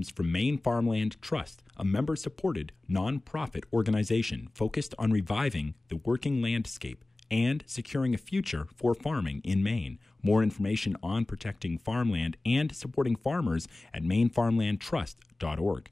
comes from Maine Farmland Trust, a member supported nonprofit organization focused on reviving the working landscape and securing a future for farming in Maine. More information on protecting farmland and supporting farmers at mainefarmlandtrust.org.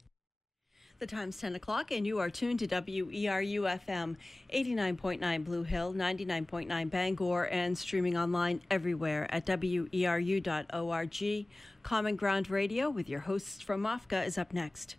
The time's 10 o'clock, and you are tuned to WERU FM 89.9 Blue Hill, 99.9 Bangor, and streaming online everywhere at WERU.org. Common Ground Radio with your hosts from MOFGA is up next.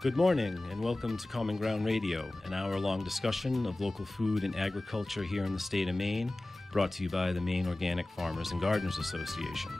Good morning, and welcome to Common Ground Radio, an hour long discussion of local food and agriculture here in the state of Maine brought to you by the Maine Organic Farmers and Gardeners Association.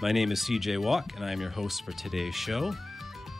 My name is CJ Walke, and I am your host for today's show.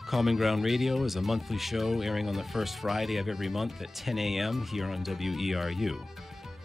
Common Ground Radio is a monthly show airing on the first Friday of every month at 10 a.m. here on WERU.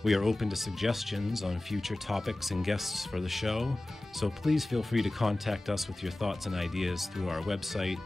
We are open to suggestions on future topics and guests for the show, so please feel free to contact us with your thoughts and ideas through our website,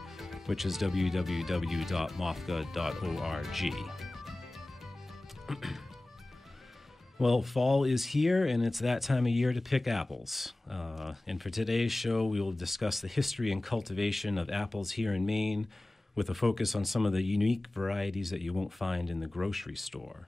which is www.mofga.org. Well, fall is here, and it's that time of year to pick apples. Uh, and for today's show, we will discuss the history and cultivation of apples here in Maine with a focus on some of the unique varieties that you won't find in the grocery store.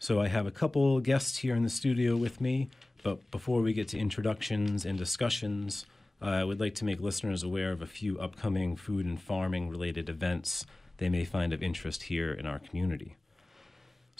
So, I have a couple guests here in the studio with me, but before we get to introductions and discussions, uh, I would like to make listeners aware of a few upcoming food and farming related events they may find of interest here in our community.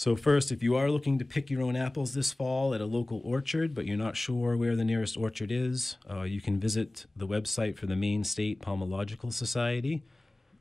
So, first, if you are looking to pick your own apples this fall at a local orchard, but you're not sure where the nearest orchard is, uh, you can visit the website for the Maine State Pomological Society,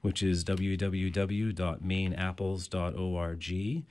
which is www.maineapples.org.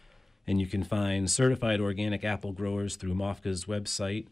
And you can find certified organic apple growers through MOFGA's website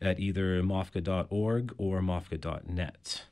at either mofga.org or mofga.net.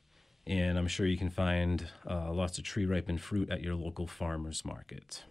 And I'm sure you can find uh, lots of tree ripened fruit at your local farmer's market.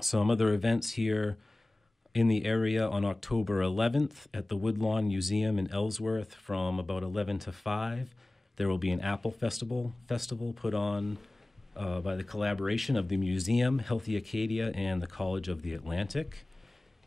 Some other events here in the area on October 11th at the Woodlawn Museum in Ellsworth from about 11 to 5. There will be an apple festival festival put on uh, by the collaboration of the museum, Healthy Acadia, and the College of the Atlantic.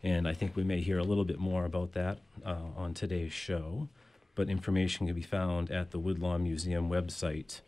And I think we may hear a little bit more about that uh, on today's show. But information can be found at the Woodlawn Museum website,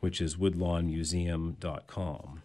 which is woodlawnmuseum.com.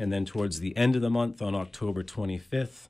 And then towards the end of the month on October 25th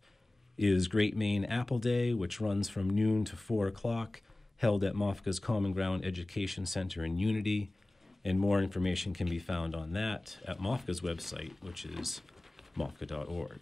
is Great Maine Apple Day, which runs from noon to 4 o'clock, held at MOFGA's Common Ground Education Center in Unity. And more information can be found on that at MOFGA's website, which is mofga.org.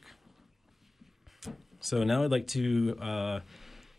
So now I'd like to uh,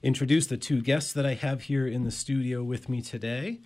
introduce the two guests that I have here in the studio with me today.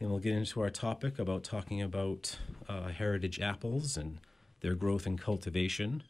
And we'll get into our topic about talking about uh, heritage apples and their growth and cultivation.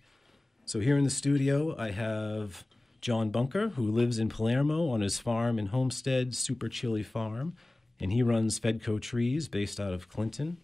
So here in the studio, I have John Bunker, who lives in Palermo on his farm and homestead, Super Chilly Farm, and he runs Fedco Trees based out of Clinton.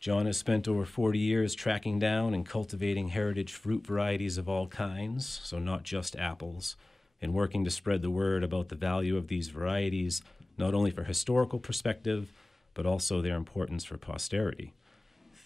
John has spent over 40 years tracking down and cultivating heritage fruit varieties of all kinds, so not just apples, and working to spread the word about the value of these varieties, not only for historical perspective, but also their importance for posterity.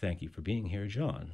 Thank you for being here, John.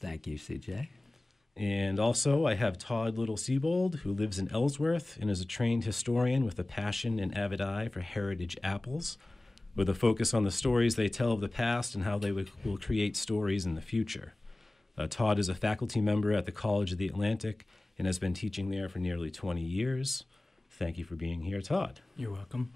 Thank you, CJ. And also, I have Todd Little Siebold, who lives in Ellsworth and is a trained historian with a passion and avid eye for heritage apples, with a focus on the stories they tell of the past and how they will create stories in the future. Uh, Todd is a faculty member at the College of the Atlantic and has been teaching there for nearly 20 years. Thank you for being here, Todd. You're welcome.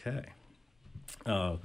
Okay. Uh,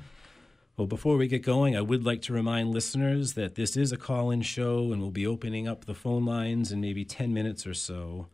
well, before we get going, I would like to remind listeners that this is a call in show and we'll be opening up the phone lines in maybe 10 minutes or so.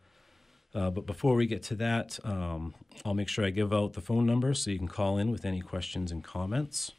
Uh, but before we get to that, um, I'll make sure I give out the phone number so you can call in with any questions and comments.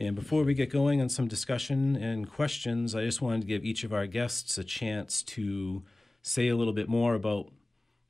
And before we get going on some discussion and questions, I just wanted to give each of our guests a chance to say a little bit more about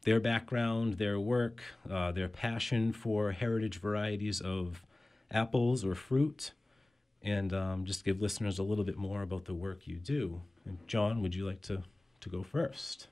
their background, their work, uh, their passion for heritage varieties of apples or fruit, and um, just give listeners a little bit more about the work you do. And John, would you like to, to go first?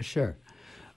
Sure.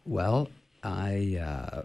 Well, I, uh,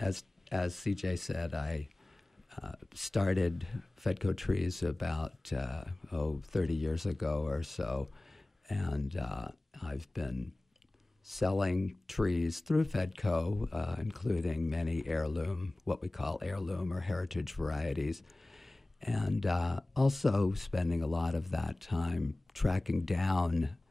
as as CJ said, I uh, started Fedco Trees about uh, oh 30 years ago or so, and uh, I've been selling trees through Fedco, uh, including many heirloom, what we call heirloom or heritage varieties, and uh, also spending a lot of that time tracking down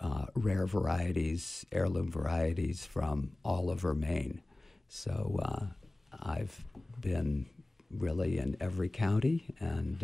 uh, rare varieties, heirloom varieties from all over Maine. So uh, I've been really in every county, and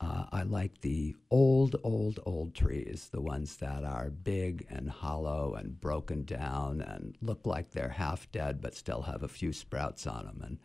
uh, I like the old, old, old trees, the ones that are big and hollow and broken down and look like they're half dead but still have a few sprouts on them. And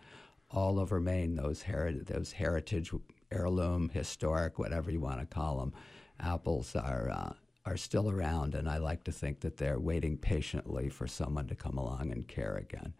all over Maine, those, heri- those heritage, heirloom, historic, whatever you want to call them, apples are, uh, are still around. And I like to think that they're waiting patiently for someone to come along and care again.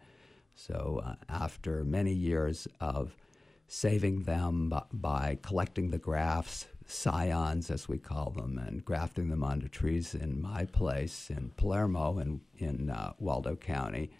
So uh, after many years of saving them by, by collecting the grafts, scions as we call them, and grafting them onto trees in my place in Palermo in, in uh, Waldo County.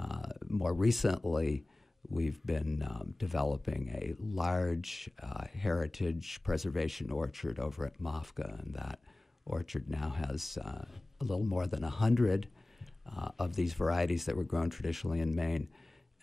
Uh, more recently, we've been um, developing a large uh, heritage preservation orchard over at MOFGA, and that orchard now has uh, a little more than 100 uh, of these varieties that were grown traditionally in Maine.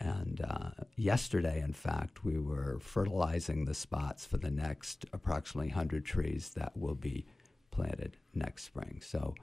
And uh, yesterday, in fact, we were fertilizing the spots for the next approximately 100 trees that will be planted next spring. So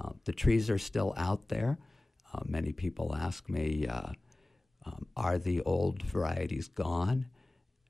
uh, the trees are still out there. Uh, many people ask me, uh, um, are the old varieties gone?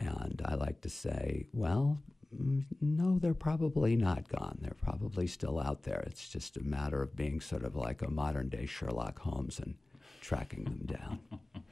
And I like to say, well, mm, no, they're probably not gone. They're probably still out there. It's just a matter of being sort of like a modern day Sherlock Holmes and tracking them down.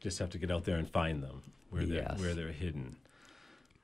Just have to get out there and find them where they're Yes. where they're hidden.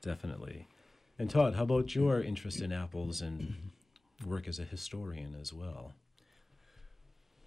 Definitely. And Todd, how about your interest in apples and work as a historian as well?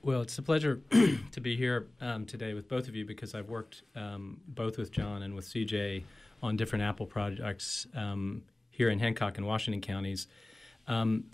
Well, it's a pleasure to be here um, today with both of you because I've worked um, both with John and with CJ on different Apple projects um, here in Hancock and Washington counties. Um,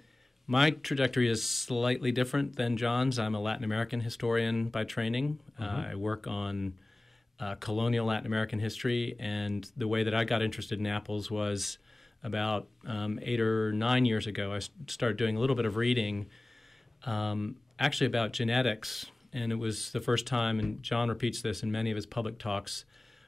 my trajectory is slightly different than John's. I'm a Latin American historian by training. Uh, I work on uh, colonial Latin American history, and the way that I got interested in apples was about um, eight or nine years ago. I started doing a little bit of reading um, actually about genetics, and it was the first time, and John repeats this in many of his public talks,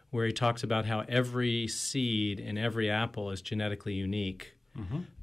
where he talks about how every seed in every apple is genetically unique,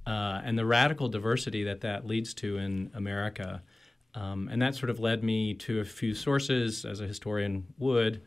uh, and the radical diversity that that leads to in America. Um, and that sort of led me to a few sources, as a historian would,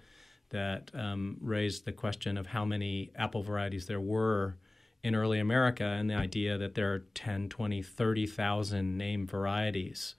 that um, raised the question of how many apple varieties there were in early America and the idea that there are 10, 20, 30,000 named varieties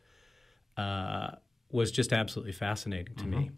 uh, was just absolutely fascinating to me.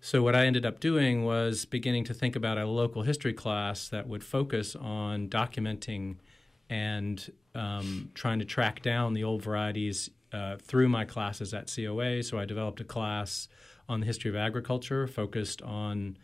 So, what I ended up doing was beginning to think about a local history class that would focus on documenting and um, trying to track down the old varieties uh, through my classes at COA. So, I developed a class on the history of agriculture focused on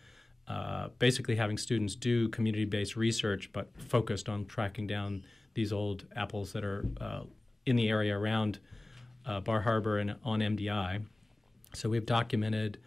uh, basically having students do community based research, but focused on tracking down these old apples that are uh, in the area around uh, Bar Harbor and on MDI. So we've documented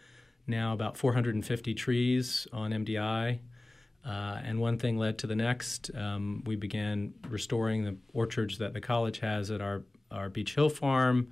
now about 450 trees on MDI. Uh, and one thing led to the next. Um, we began restoring the orchards that the college has at our, our Beech Hill farm.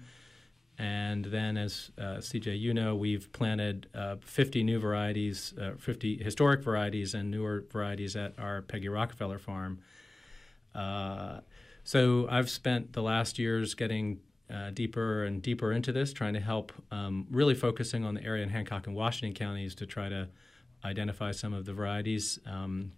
And then, as uh, CJ, you know, we've planted uh, 50 new varieties, uh, 50 historic varieties, and newer varieties at our Peggy Rockefeller farm. Uh, so I've spent the last years getting uh, deeper and deeper into this, trying to help, um, really focusing on the area in Hancock and Washington counties to try to identify some of the varieties. Um,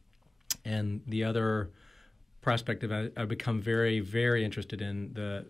and the other prospect I, I've become very, very interested in the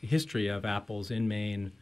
history of apples in Maine.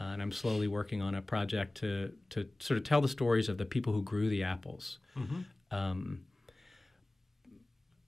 Uh, and I'm slowly working on a project to, to sort of tell the stories of the people who grew the apples. Um,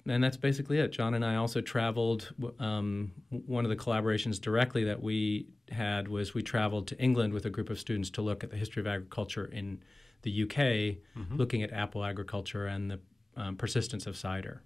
and that's basically it. John and I also traveled. Um, one of the collaborations directly that we had was we traveled to England with a group of students to look at the history of agriculture in the UK, looking at apple agriculture and the um, persistence of cider.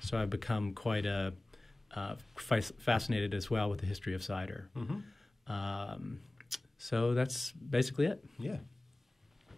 So I've become quite a uh, fas- fascinated as well with the history of cider. Um, so that's basically it. Yeah.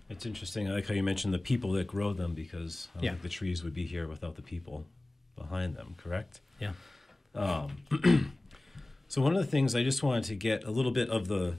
It's interesting. I like how you mentioned the people that grow them because I don't Yeah. think the trees would be here without the people behind them, correct? Yeah. So one of the things I just wanted to get a little bit of the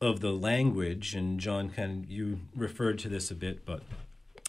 of the language, and John, kind of, you referred to this a bit, but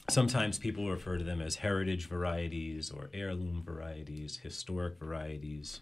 sometimes people refer to them as heritage varieties or heirloom varieties, historic varieties.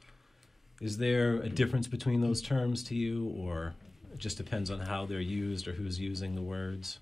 Is there a difference between those terms to you, or it just depends on how they're used or who's using the words?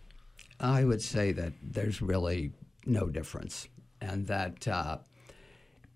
I would say that there's really no difference, and that uh,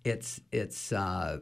it's it's uh,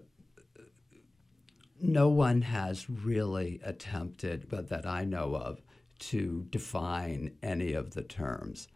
no one has really attempted, but that I know of, to define any of the terms.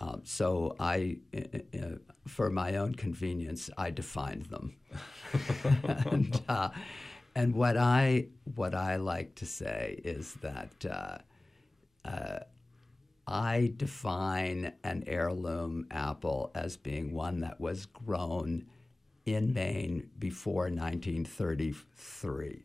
Um, so I, uh, for my own convenience, I defined them. and, uh, and what I what I like to say is that uh, uh, I define an heirloom apple as being one that was grown in Maine before 1933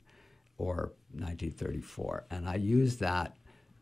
or 1934, and I use that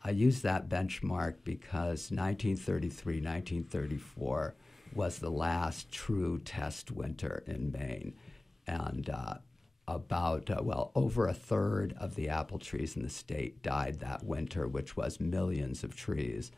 I use that benchmark because 1933, 1934 was the last true test winter in Maine. And uh, about, uh, well, over a third of the apple trees in the state died that winter, which was millions of trees.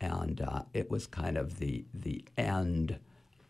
And uh, it was kind of the, the end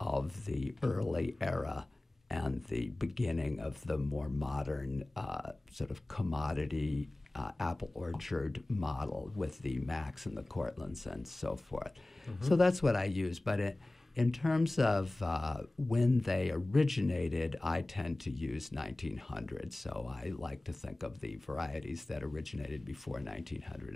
of the early era and the beginning of the more modern uh, sort of commodity uh, apple orchard model with the Macs and the Cortlands and so forth. Mm-hmm. So that's what I use. But it, in terms of uh, when they originated, I tend to use 1900. So I like to think of the varieties that originated before 1900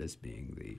as being the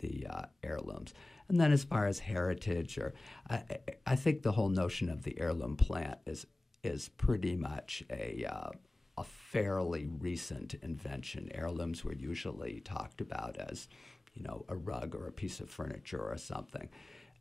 the uh, heirlooms. And then as far as heritage, or I, I, think the whole notion of the heirloom plant is is pretty much a uh, a fairly recent invention. Heirlooms were usually talked about as, you know, a rug or a piece of furniture or something,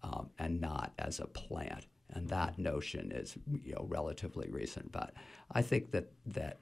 um, and not as a plant. And that notion is, you know, relatively recent. But I think that that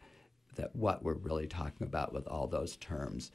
that what we're really talking about with all those terms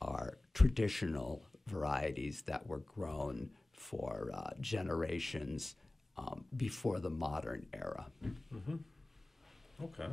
are traditional varieties that were grown for uh, generations um, before the modern era. Mm-hmm. Okay.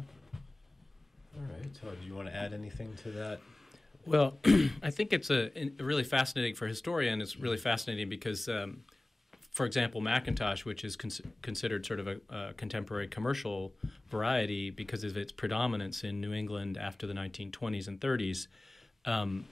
All right. So, do you want to add anything to that? Well, I think it's a, a, really fascinating for a historian. It's really fascinating because, um, for example, McIntosh, which is cons- considered sort of a, a, contemporary commercial variety because of its predominance in New England after the 1920s and 30s, um,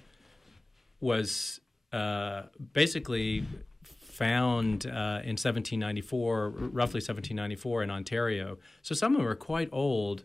was uh, basically found uh, in 1794, roughly 1794, in Ontario. So some of them are quite old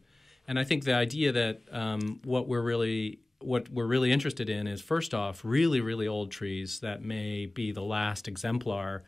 and I think the idea that um, what we're really what we're really interested in is first off really really old trees that may be the last exemplar.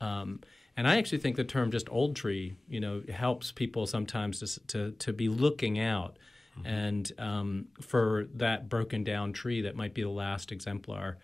Um, and I actually think the term just old tree, you know, helps people sometimes to to, to be looking out mm-hmm. and um, for that broken down tree that might be the last exemplar.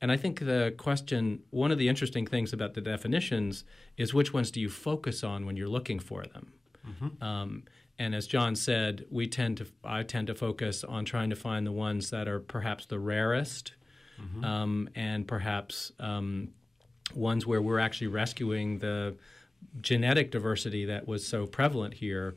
And I think the question, one of the interesting things about the definitions is which ones do you focus on when you're looking for them? Mm-hmm. Um, and as John said, we tend to I tend to focus on trying to find the ones that are perhaps the rarest, mm-hmm. um, and perhaps um, ones where we're actually rescuing the genetic diversity that was so prevalent here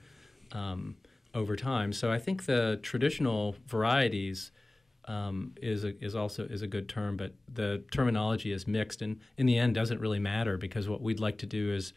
um, over time. So I think the traditional varieties um, is a, is also is a good term, but the terminology is mixed, and in the end doesn't really matter because what we'd like to do is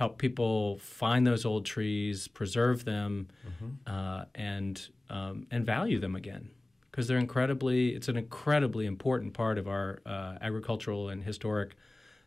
help people find those old trees, preserve them, mm-hmm. uh, and um, and value them again because they're incredibly. It's an incredibly important part of our uh, agricultural and historic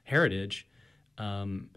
heritage, um,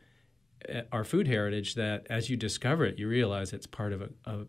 eh, our food heritage. That as you discover it, you realize it's part of a, a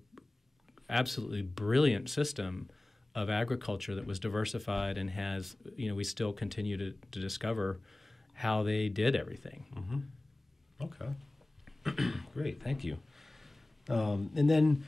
absolutely brilliant system of agriculture that was diversified and has. You know, we still continue to, to discover how they did everything. Mm-hmm. Okay. Great, thank you. Um, and then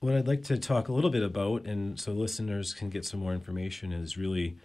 what I'd like to talk a little bit about, and so listeners can get some more information, is really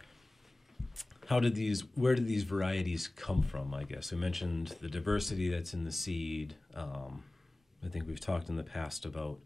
how did these, where did these varieties come from? I guess we mentioned the diversity that's in the seed. Um, I think we've talked in the past about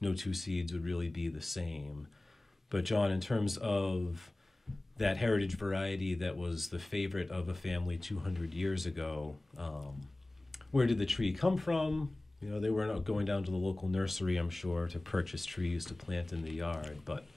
no two seeds would really be the same. But John, in terms of that heritage variety that was the favorite of a family 200 years ago, um, where did the tree come from? You know, they were not going down to the local nursery, I'm sure, to purchase trees to plant in the yard, but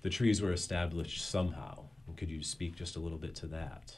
the trees were established somehow. could you speak just a little bit to that?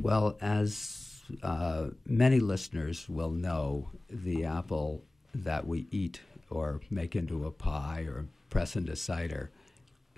Well, as uh, many listeners will know, the apple that we eat or make into a pie or press into cider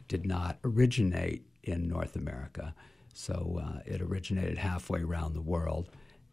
did not originate in North America. So uh, it originated halfway around the world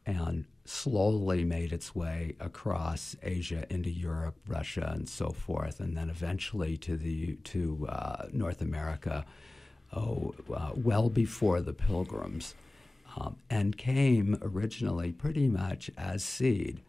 and slowly made its way across Asia into Europe, Russia, and so forth, and then eventually to the to uh, North America. Oh, uh, well before the Pilgrims, um, and came originally pretty much as seed,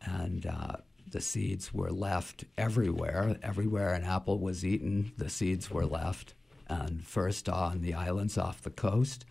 and uh, the seeds were left everywhere. Everywhere an apple was eaten, the seeds were left, and first on the islands off the coast,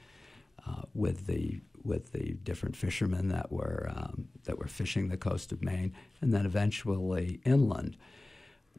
uh, with the with the different fishermen that were um, that were fishing the coast of Maine, and then eventually inland.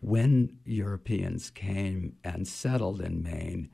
When Europeans came and settled in Maine,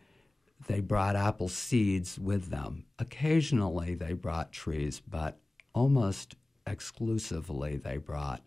they brought apple seeds with them. Occasionally, they brought trees, but almost exclusively they brought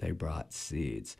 they brought seeds,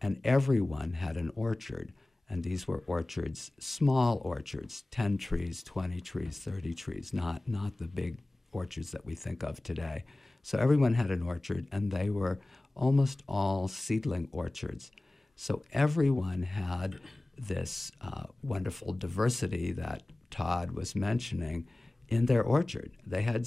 and everyone had an orchard. And these were orchards, small orchards, 10 trees, 20 trees, 30 trees, not, not the big orchards that we think of today. So everyone had an orchard, and they were almost all seedling orchards. So everyone had this uh, wonderful diversity that Todd was mentioning in their orchard. They had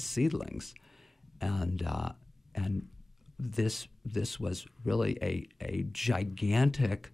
seedlings, and uh, and this this was really a a gigantic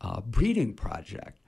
uh, breeding project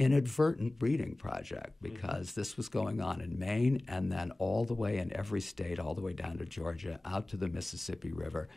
inadvertent breeding project mm-hmm. because this was going on in Maine and then all the way in every state, all the way down to Georgia, out to the Mississippi River.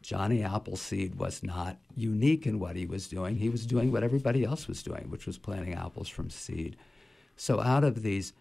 Johnny Appleseed was not unique in what he was doing. He was doing what everybody else was doing, which was planting apples from seed. So out of these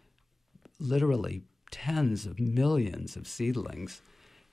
literally tens of millions of seedlings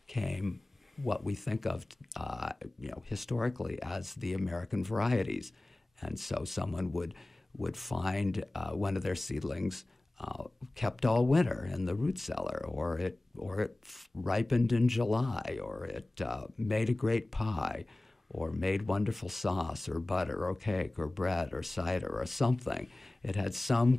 came what we think of, uh, you know, historically as the American varieties. And so someone would would find uh, one of their seedlings uh, kept all winter in the root cellar, or it or it ripened in July, or it uh, made a great pie, or made wonderful sauce, or butter, or cake, or bread, or cider, or something. It had some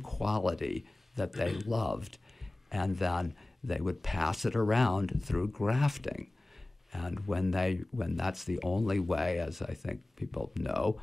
quality that they loved, and then they would pass it around through grafting. And when they when that's the only way, as I think people know,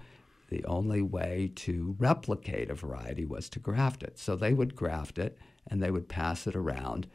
the only way to replicate a variety was to graft it. So they would graft it and they would pass it around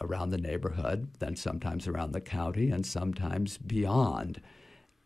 around the neighborhood, then sometimes around the county and sometimes beyond.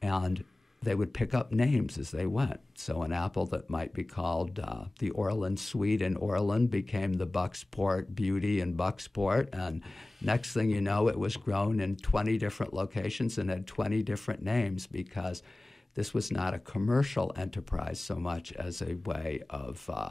And they would pick up names as they went. So an apple that might be called uh, the Orland Sweet in Orland became the Bucksport Beauty in Bucksport. And next thing you know, it was grown in 20 different locations and had 20 different names because – this was not a commercial enterprise so much as a way of, uh,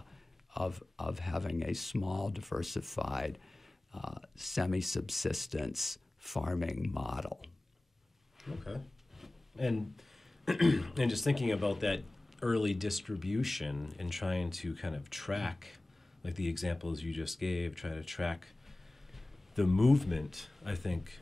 of, of having a small, diversified, uh, semi subsistence farming model. Okay. And, and just thinking about that early distribution and trying to kind of track, like the examples you just gave, try to track the movement, I think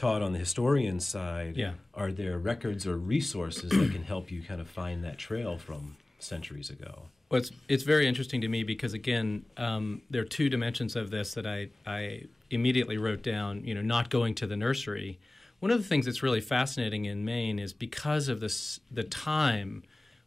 Todd, on the historian side, yeah. are there records or resources that can help you kind of find that trail from centuries ago? Well, it's, it's very interesting to me because, again, um, there are two dimensions of this that I, I immediately wrote down, you know, not going to the nursery. One of the things that's really fascinating in Maine is because of this, the time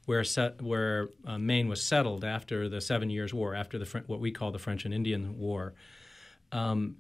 where, set, where uh, Maine was settled after the Seven Years' War, after the what we call the French and Indian War, um,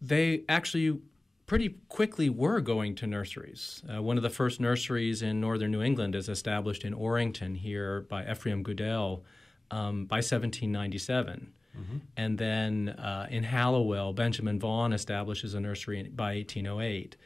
they actually pretty quickly were going to nurseries. Uh, one of the first nurseries in northern New England is established in Orrington here by Ephraim Goodale um, by 1797. Mm-hmm. And then uh, in Hallowell, Benjamin Vaughan establishes a nursery by 1808.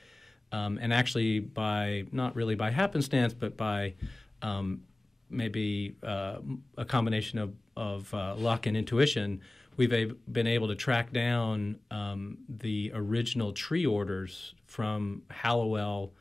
Um, and actually, by not really by happenstance, but by um, maybe uh, a combination of, of uh, luck and intuition, we've a- been able to track down um, the original tree orders from Hallowell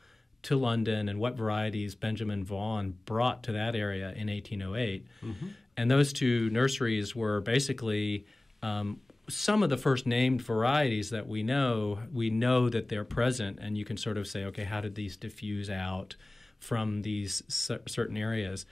to London and what varieties Benjamin Vaughan brought to that area in 1808. Mm-hmm. And those two nurseries were basically um, some of the first named varieties that we know. We know that they're present, and you can sort of say, okay, how did these diffuse out from these certain areas?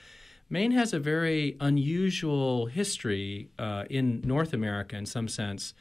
Maine has a very unusual history uh, in North America in some sense,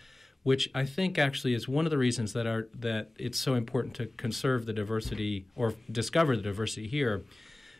which I think actually is one of the reasons that are that it's so important to conserve the diversity or discover the diversity here.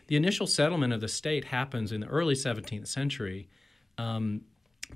The initial settlement of the state happens in the early 17th century. Um,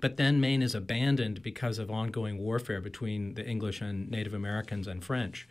but then Maine is abandoned because of ongoing warfare between the English and Native Americans and French.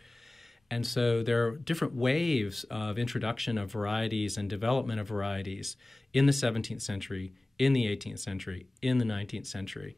And so there are different waves of introduction of varieties and development of varieties in the 17th century, in the 18th century, in the 19th century.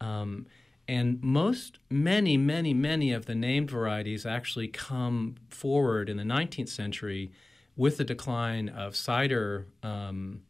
Um, and most, many, many, many of the named varieties actually come forward in the 19th century with the decline of cider um,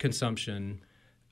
consumption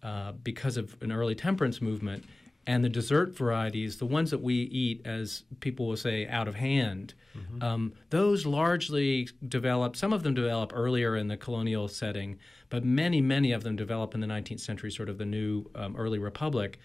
uh, because of an early temperance movement. And the dessert varieties, the ones that we eat, as people will say, out of hand, mm-hmm. um, those largely develop, some of them develop earlier in the colonial setting, but many, many of them develop in the 19th century, sort of the new um, early republic.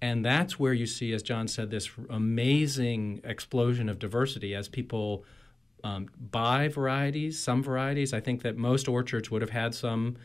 And that's where you see, as John said, this amazing explosion of diversity as people um, buy varieties, some varieties. I think that most orchards would have had some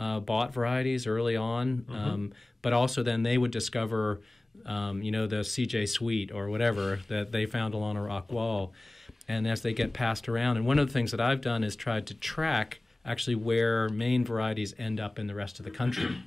uh, bought varieties early on, mm-hmm. um, but also then they would discover, um, you know, the CJ Sweet or whatever that they found along a rock wall. And as they get passed around, and one of the things that I've done is tried to track actually where Maine varieties end up in the rest of the country.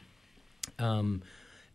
Um,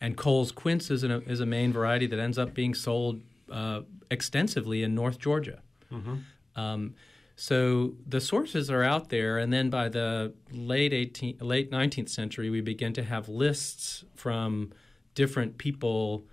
and Cole's Quince is, an, is a Maine variety that ends up being sold uh, extensively in North Georgia. Mm-hmm. Um, so the sources are out there, and then by the late 18th, late 19th century, we begin to have lists from different people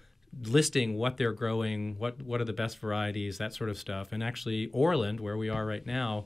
listing what they're growing, what what are the best varieties, that sort of stuff. And actually, Orland, where we are right now,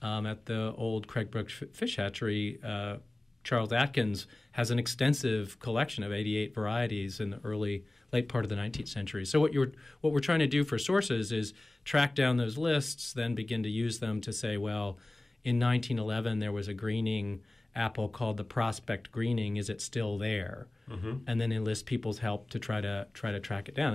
um, at the old Craigbrook Fish Hatchery, uh, Charles Atkins has an extensive collection of 88 varieties in the early late part of the 19th century. So what you're what we're trying to do for sources is track down those lists, then begin to use them to say, well, in 1911 there was a greening apple called the Prospect Greening. Is it still there? Mm-hmm. And then enlist people's help to try to try to track it down.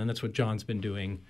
And that's what John's been doing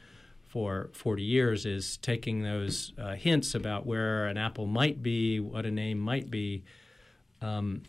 for 40 years is taking those uh, hints about where an apple might be, what a name might be, um,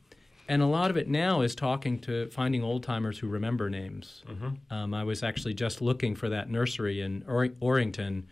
and a lot of it now is talking to finding old timers who remember names. Mm-hmm. Um, I was actually just looking for that nursery in or- Orrington.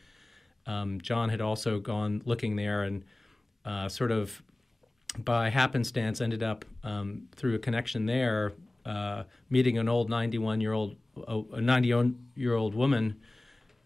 Um, John had also gone looking there and uh, sort of by happenstance ended up um, through a connection there uh, meeting an old 91 year old a 91 year old woman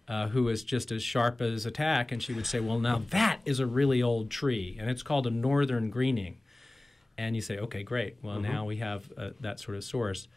uh, who was just as sharp as a tack and she would say well now that is a really old tree and it's called a northern greening and you say, okay, great. Well, mm-hmm. now we have uh, that sort of source.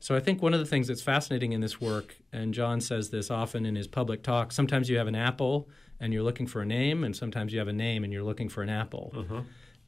So I think one of the things that's fascinating in this work, and John says this often in his public talk, sometimes you have an apple and you're looking for a name, and sometimes you have a name and you're looking for an apple. Mm-hmm.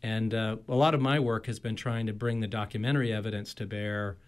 And uh, a lot of my work has been trying to bring the documentary evidence to bear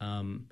um,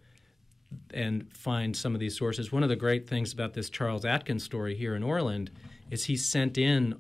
and find some of these sources. One of the great things about this Charles Atkins story here in Orland is he sent in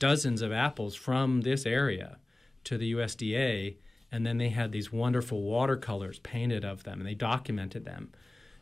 dozens of apples from this area to the USDA, and then they had these wonderful watercolors painted of them, and they documented them.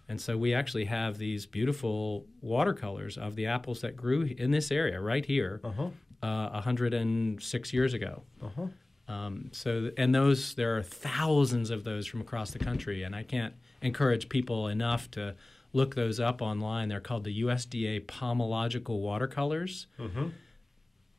And so we actually have these beautiful watercolors of the apples that grew in this area right here, uh-huh. uh, 106 years ago. Uh-huh. Um, so, and those there are thousands of those from across the country, and I can't encourage people enough to look those up online. They're called the USDA pomological watercolors. Uh-huh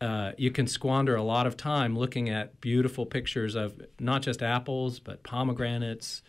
uh, you can squander a lot of time looking at beautiful pictures of not just apples, but pomegranates,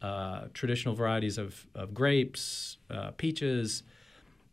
uh, traditional varieties of, of grapes, uh, peaches.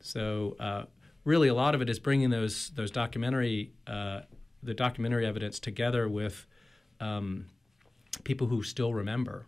So, uh, really, a lot of it is bringing those those documentary uh, the documentary evidence together with um, people who still remember.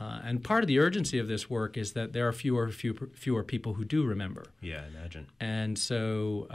Uh, and part of the urgency of this work is that there are fewer, fewer, fewer people who do remember. Yeah, imagine. And so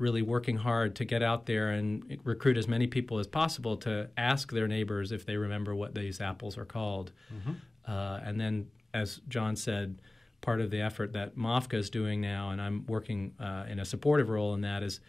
really working hard to get out there and recruit as many people as possible to ask their neighbors if they remember what these apples are called. Mm-hmm. Uh, and then, as John said, part of the effort that MOFGA is doing now, and I'm working uh, in a supportive role in that, is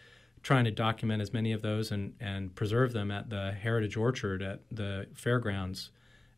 trying to document as many of those and, and preserve them at the Heritage Orchard at the fairgrounds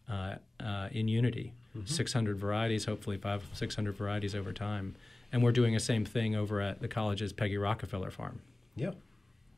uh, uh in Unity. Mm-hmm. 600 varieties, hopefully five, 600 varieties over time and we're doing the same thing over at the college's Peggy Rockefeller farm. Yeah,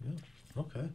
yeah, okay.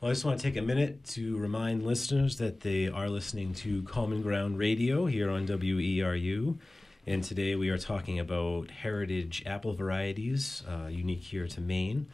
Well, I just want to take a minute to remind listeners that they are listening to Common Ground Radio here on WERU. And today we are talking about heritage apple varieties uh, unique here to Maine.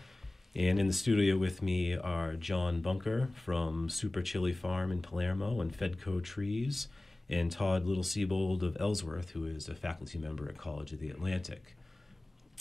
And in the studio with me are John Bunker from Super Chilly Farm in Palermo and Fedco Trees, and Todd Little Siebold of Ellsworth, who is a faculty member at College of the Atlantic.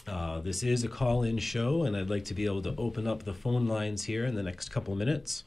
Uh, this is a call in show, and I'd like to be able to open up the phone lines here in the next couple minutes.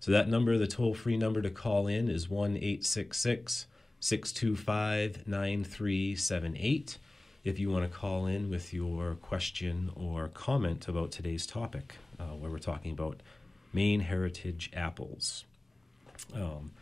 So, that number, the toll free number to call in, is 1 866 625 9378. If you want to call in with your question or comment about today's topic, uh, where we're talking about Maine heritage apples. Um,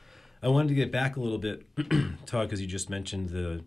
I wanted to get back a little bit, Todd, because you just mentioned the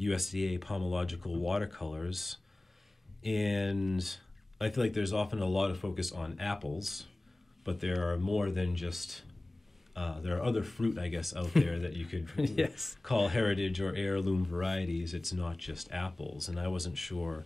USDA pomological watercolors. And I feel like there's often a lot of focus on apples, but there are more than just. Uh, there are other fruit, I guess, out there that you could yes. call heritage or heirloom varieties. It's not just apples, and I wasn't sure,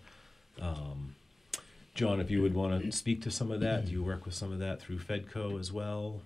um, John, if you would want to speak to some of that. Do you work with some of that through Fedco as well?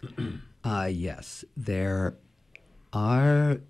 uh, yes, there are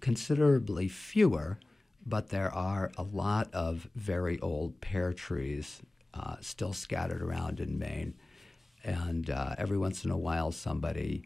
considerably fewer but there are a lot of very old pear trees uh, still scattered around in Maine. And uh, every once in a while, somebody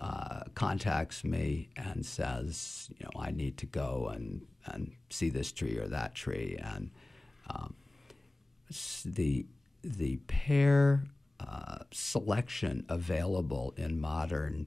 uh, contacts me and says, you know, I need to go and, and see this tree or that tree. And um, the, the pear uh, selection available in modern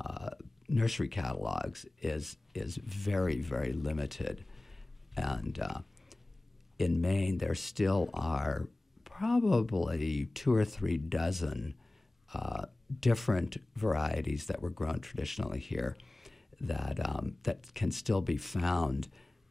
uh, nursery catalogs is, is very, very limited. And uh, in Maine, there still are probably two or three dozen uh, different varieties that were grown traditionally here that um, that can still be found.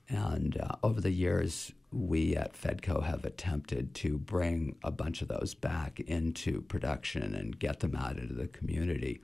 And uh, over the years, we at Fedco have attempted to bring a bunch of those back into production and get them out into the community.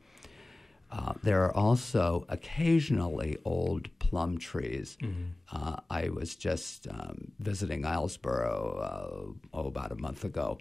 Uh, there are also occasionally old plum trees. Mm-hmm. Uh, I was just um, visiting Islesboro uh, oh, about a month ago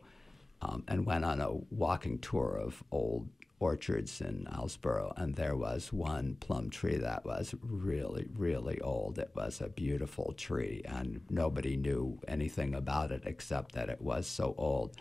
um, and went on a walking tour of old orchards in Islesboro, and there was one plum tree that was really, really old. It was a beautiful tree, and nobody knew anything about it except that it was so old.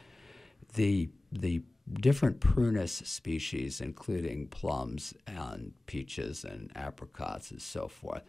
The the different prunus species, including plums and peaches and apricots and so forth,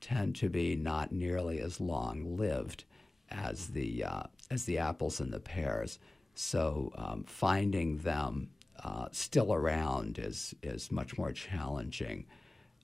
tend to be not nearly as long lived as the uh, as the apples and the pears. So um, finding them uh, still around is is much more challenging.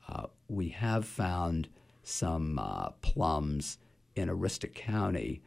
Uh, we have found some uh, plums in Aroostook County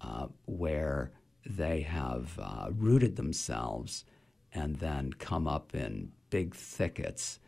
uh, where they have uh, rooted themselves and then come up in big thickets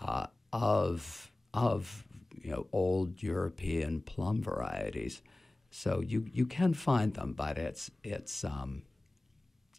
uh, of of you know old European plum varieties. So you you can find them, but it's it's um,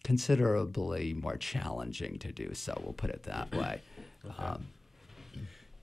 considerably more challenging to do so. We'll put it that way. Okay. Um,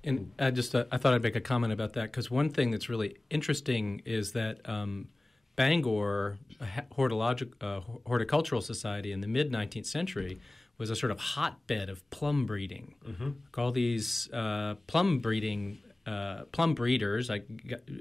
and I just uh, I thought I'd make a comment about that because one thing that's really interesting is that um, Bangor uh, horticultural society in the mid 19th century was a sort of hotbed of plum breeding. Mm-hmm. All these uh, plum breeding uh, plum breeders, like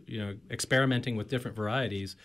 you know, experimenting with different varieties.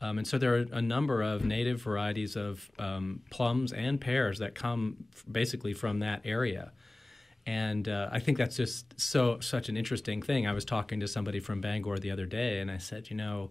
Um, and so there are a number of native varieties of um, plums and pears that come f- basically from that area. And uh, I think that's just so such an interesting thing. I was talking to somebody from Bangor the other day, and I said, you know,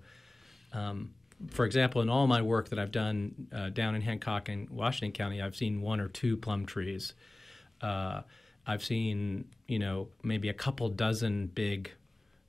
um, for example, in all my work that I've done uh, down in Hancock and Washington County, I've seen one or two plum trees. Uh, I've seen, you know, maybe a couple dozen big,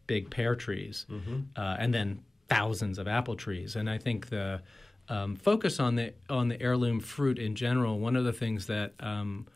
big pear trees, mm-hmm. uh, and then thousands of apple trees. And I think the um, focus on the on the heirloom fruit in general. One of the things that um,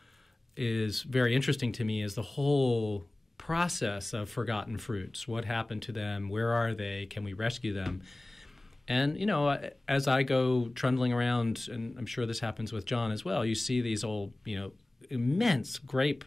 is very interesting to me is the whole process of forgotten fruits. What happened to them? Where are they? Can we rescue them? And you know, as I go trundling around, and I'm sure this happens with John as well, you see these old, you know, immense grape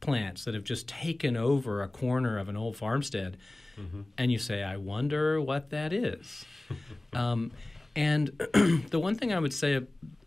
plants that have just taken over a corner of an old farmstead, mm-hmm. and you say, "I wonder what that is." um, and the one thing I would say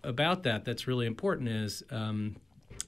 about that that's really important is um,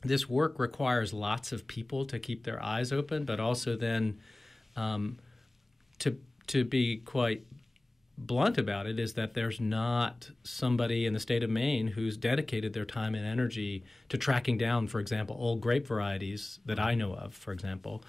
this work requires lots of people to keep their eyes open, but also then um, to to be quite blunt about it is that there's not somebody in the state of Maine who's dedicated their time and energy to tracking down, for example, old grape varieties that I know of, for example,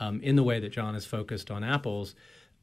um, in the way that John is focused on apples.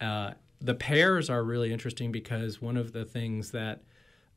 Uh, the pears are really interesting because one of the things that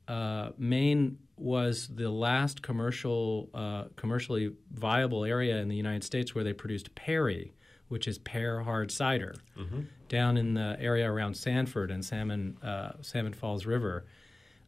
uh, Maine was the last commercial, uh, commercially viable area in the United States where they produced perry, which is pear hard cider, mm-hmm. Down in the area around Sanford and Salmon uh, Salmon Falls River.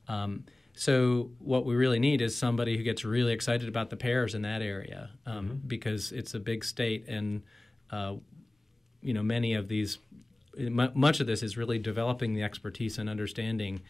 Um, so what we really need is somebody who gets really excited about the pears in that area um, mm-hmm. because it's a big state and uh, you know many of these much of this is really developing the expertise and understanding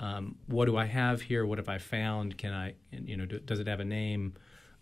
um, what do I have here? What have I found? Can I, you know, do, does it have a name?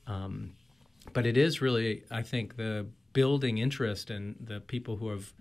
Um, but it is really, I think, the building interest in the people who have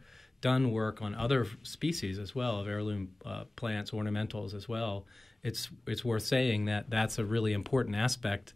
done work on other species as well of heirloom uh, plants, ornamentals as well. It's it's worth saying that that's a really important aspect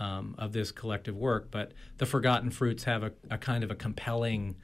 um, of this collective work. But the forgotten fruits have a, a kind of a compelling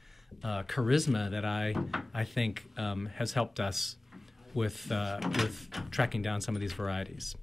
uh, charisma that I I think um, has helped us with uh, with tracking down some of these varieties.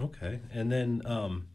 Okay, and then um,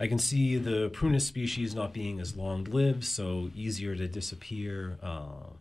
I can see the prunus species not being as long lived, so easier to disappear. Uh,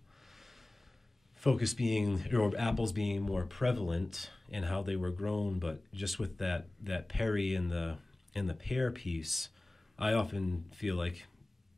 focus being or apples being more prevalent in how they were grown, but just with that that perry in the in the pear piece, I often feel like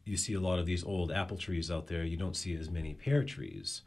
you see a lot of these old apple trees out there. You don't see as many pear trees.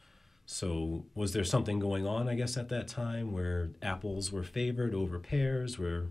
So, was there something going on, I guess, at that time where apples were favored over pears? Were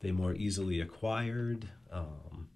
they more easily acquired? Um,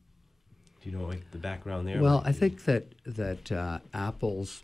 do you know like the background there? Well, I think that that uh, apples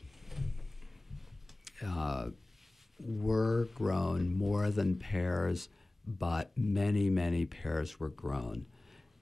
uh, were grown more than pears, but many, many pears were grown,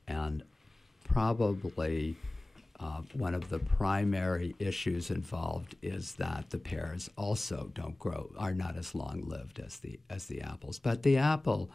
and probably uh, one of the primary issues involved is that the pears also don't grow, are not as long lived as the as the apples. But the apple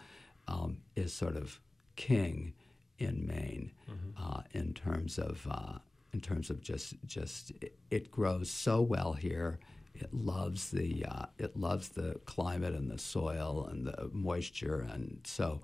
um, is sort of king in Maine mm-hmm. uh, in terms of uh, in terms of just just it, it, grows so well here. It loves the uh, it loves the climate and the soil and the moisture, and so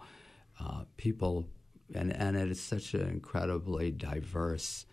uh, people and and it is such an incredibly diverse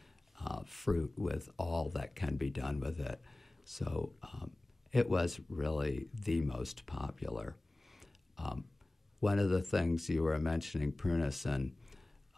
uh, fruit with all that can be done with it. So um, it was really the most popular. Um, one of the things you were mentioning, prunus, and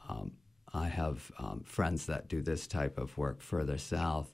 um, I have um, friends that do this type of work further south,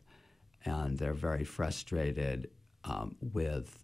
and they're very frustrated um, with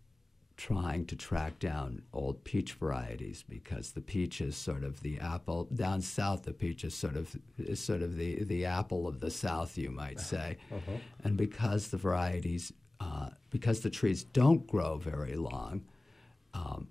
trying to track down old peach varieties because the peach is sort of the apple down south. The peach is sort of is sort of the the apple of the south, you might say, uh-huh. and because the varieties uh, because the trees don't grow very long. Um,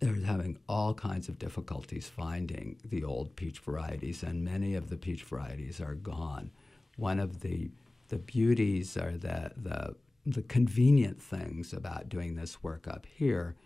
they're having all kinds of difficulties finding the old peach varieties, and many of the peach varieties are gone. One of the the beauties are that the the convenient things about doing this work up here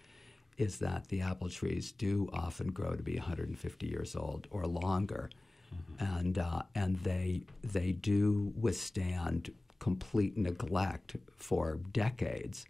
is that the apple trees do often grow to be 150 years old or longer, mm-hmm. and uh, and they they do withstand complete neglect for decades.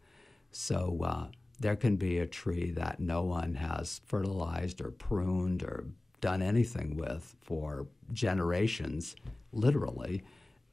So uh, there can be a tree that no one has fertilized or pruned or done anything with for generations, literally,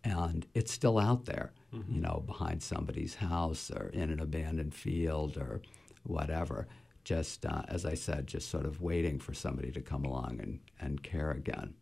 and it's still out there mm-hmm. you know, behind somebody's house or in an abandoned field or whatever. Just, uh, as I said, just sort of waiting for somebody to come along and, and care again.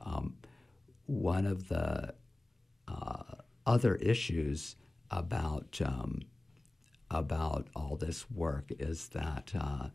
Um, one of the uh, other issues about um, about all this work is that, uh,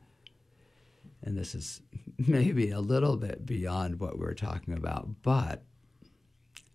and this is maybe a little bit beyond what we're talking about, but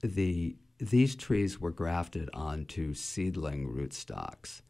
the these trees were grafted onto seedling rootstocks.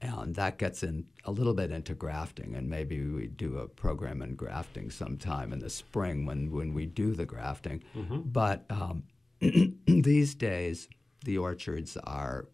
And that gets in a little bit into grafting, and maybe we do a program in grafting sometime in the spring when, when we do the grafting. Mm-hmm. But um, these days, the orchards are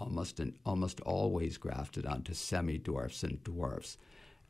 almost an, almost always grafted onto semi dwarfs and dwarfs,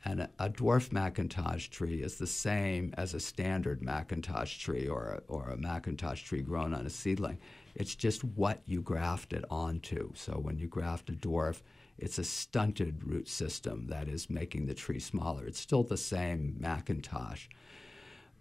And a, a dwarf McIntosh tree is the same as a standard McIntosh tree or a, or a McIntosh tree grown on a seedling. It's just what you graft it onto. So when you graft a dwarf, it's a stunted root system that is making the tree smaller. It's still the same McIntosh.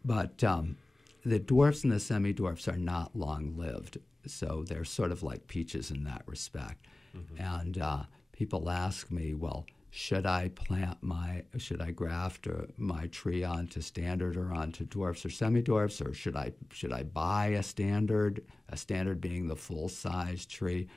But um, the dwarfs and the semi dwarfs are not long lived. So they're sort of like peaches in that respect. Mm-hmm. And uh, people ask me, well, should I plant my, should I graft my tree onto standard or onto dwarfs or semi-dwarfs, or should I should I buy a standard, a standard being the full size tree,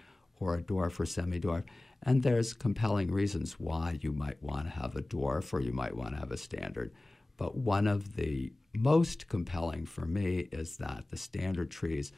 or a dwarf or semi-dwarf? And there's compelling reasons why you might want to have a dwarf or you might want to have a standard. But one of the most compelling for me is that the standard trees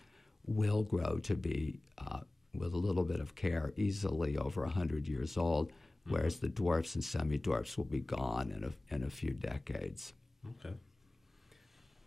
will grow to be, uh, with a little bit of care, easily over 100 years old whereas the dwarfs and semi-dwarfs will be gone in a, in a few decades. Okay.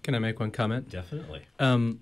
Can I make one comment? Definitely. Um,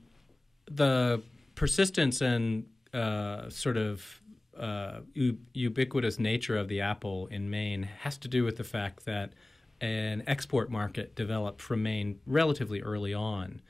the persistence and uh, sort of uh, u- ubiquitous nature of the apple in Maine has to do with the fact that an export market developed from Maine relatively early on.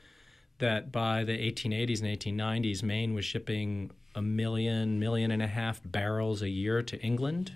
That by the 1880s and 1890s, Maine was shipping a million, million and a half barrels a year to England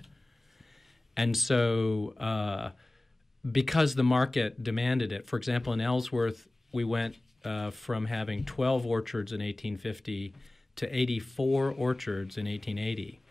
and so, uh, because the market demanded it, for example, in Ellsworth, we went uh, from having 12 orchards in 1850 to 84 orchards in 1880.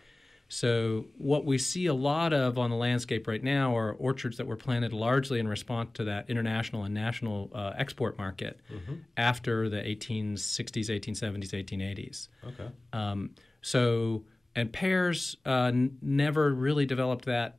So, what we see a lot of on the landscape right now are orchards that were planted largely in response to that international and national uh, export market mm-hmm. after the 1860s, 1870s, 1880s. Okay. Um, so, and pears uh, n- never really developed that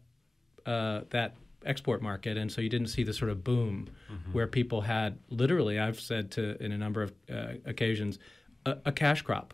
uh, that export market, and so you didn't see the sort of boom mm-hmm. where people had literally, I've said to in a number of uh, occasions, a, a, cash crop.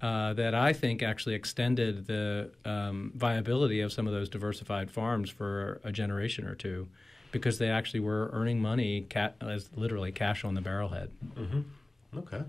Uh, that I think actually extended the um, viability of some of those diversified farms for a generation or two, because they actually were earning money ca- as literally cash on the barrelhead. Mm-hmm. Okay.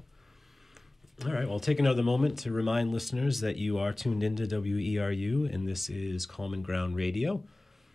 All right. Well, take another moment to remind listeners that you are tuned into WERU, and this is Common Ground Radio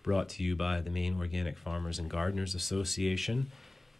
brought to you by the Maine Organic Farmers and Gardeners Association.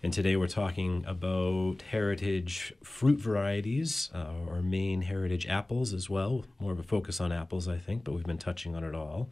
And today we're talking about heritage fruit varieties uh, or Maine heritage apples as well. More of a focus on apples, I think, but we've been touching on it all.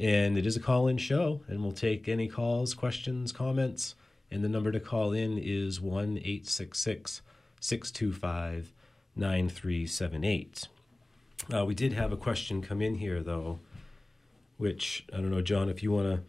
And it is a call in show, and we'll take any calls, questions, comments. And the number to call in is 1 866 625 9378. Uh, we did have a question come in here, though, which I don't know, John, if you want to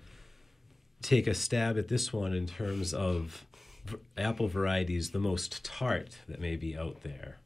take a stab at this one in terms of apple varieties, the most tart that may be out there.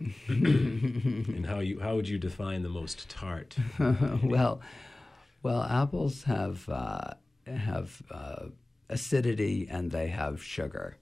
and how you how would you define the most tart? well, well, apples have uh, have uh, acidity and they have sugar,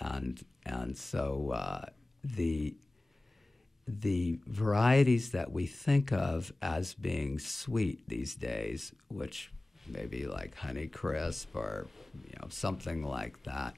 and and so uh, the the varieties that we think of as being sweet these days, which maybe like Honeycrisp or you know something like that,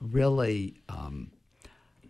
really um,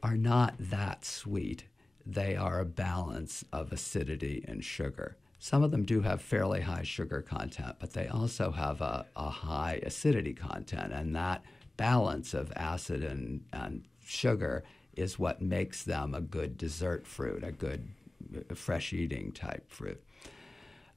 are not that sweet. They are a balance of acidity and sugar. Some of them do have fairly high sugar content, but they also have a, a high acidity content, and that balance of acid and, and sugar is what makes them a good dessert fruit, a good uh, fresh eating type fruit.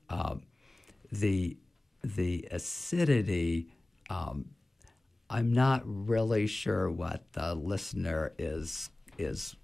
Um, the the acidity, um, I'm not really sure what the listener is is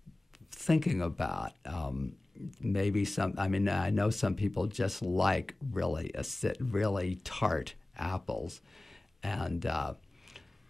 thinking about. Um, maybe some. I mean, I know some people just like really acid, really tart apples, and uh,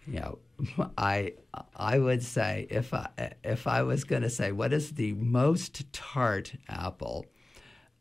you know, I I would say if I if I was going to say what is the most tart apple,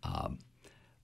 um,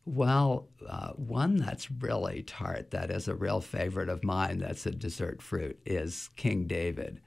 well, uh, one that's really tart that is a real favorite of mine. That's a dessert fruit is King David,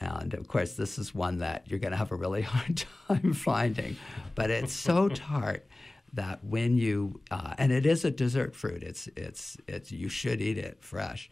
and of course this is one that you're going to have a really hard time finding, but it's so tart that when you uh, and it is a dessert fruit. It's it's it's you should eat it fresh.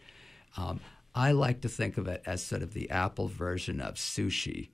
Um, I like to think of it as sort of the Apple version of sushi.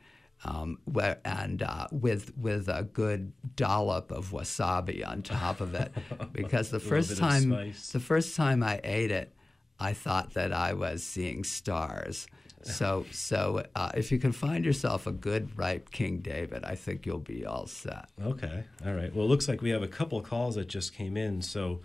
Um, where, and uh, with with a good dollop of wasabi on top of it, because the first time the first time I ate it, I thought that I was seeing stars. So, so uh, if you can find yourself a good ripe King David, I think you'll be all set. Okay. All right. Well, it looks like we have a couple of calls that just came in. So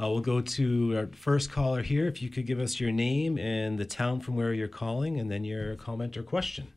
uh, we'll go to our first caller here. If you could give us your name and the town from where you're calling, and then your comment or question.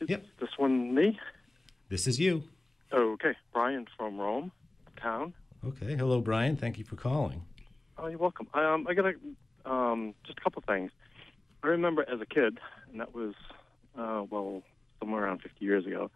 Is Yep. this one me? This is you. Oh, okay. Brian from Rome, town. Okay. Hello, Brian. Thank you for calling. Oh, you're welcome. I, Um, I got a, um, just a couple things. I remember as a kid, and that was, uh, well, somewhere around 50 years ago,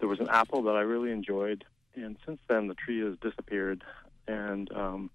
there was an apple that I really enjoyed, and since then the tree has disappeared. And um,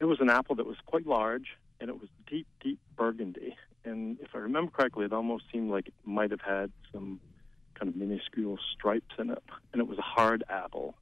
it was an apple that was quite large, and it was deep, deep burgundy. And if I remember correctly, it almost seemed like it might have had some kind of minuscule stripes in it, and it was a hard apple.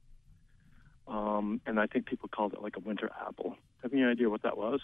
Um, and I think people called it like a winter apple. Have any idea what that was?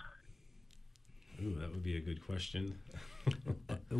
Ooh, that would be a good question.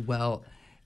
Well,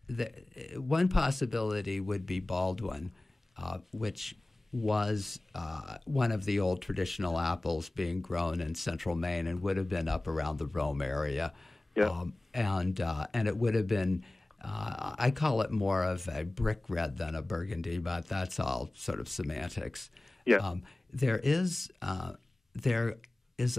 the, one possibility would be Baldwin, uh, which was uh, one of the old traditional apples being grown in central Maine and would have been up around the Rome area. Yeah. Um, and, uh, and it would have been, uh, I call it more of a brick red than a burgundy, but that's all sort of semantics. Yeah. Um, there is uh, there is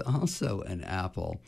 also an apple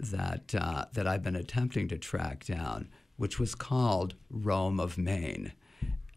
that uh, that I've been attempting to track down, which was called Rome of Maine,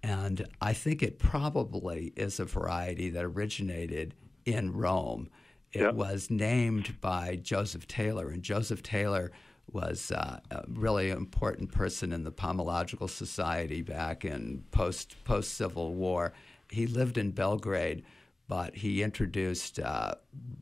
and I think it probably is a variety that originated in Rome. It Yeah. was named by Joseph Taylor, and Joseph Taylor was uh, a really important person in the Pomological Society back in post post Civil War. He lived in Belgrade, but he introduced uh,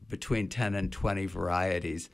between ten and twenty varieties,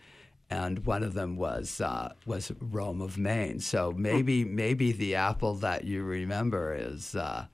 and one of them was uh, was Rome of Maine. So maybe maybe the apple that you remember is uh,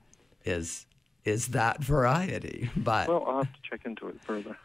is is that variety, but. Well, I'll have to check into it further.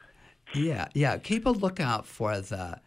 Yeah, yeah. Keep a lookout for the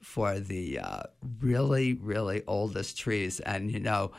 for the uh, really, really oldest trees, and you know,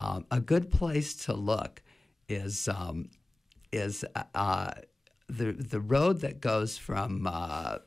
um, a good place to look is um, is uh, the the road that goes from. Uh,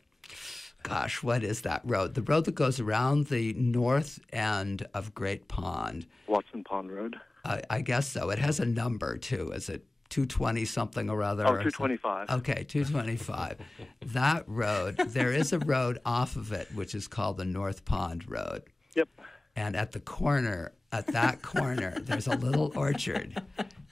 Gosh, what is that road? The road that goes around the north end of Great Pond. Watson Pond Road. I, I guess so. It has a number too. Is it 220 something or other? Oh, or 225. Okay, 225. that road, there is a road off of it which is called the North Pond Road. Yep. And at the corner, at that corner, there's a little orchard.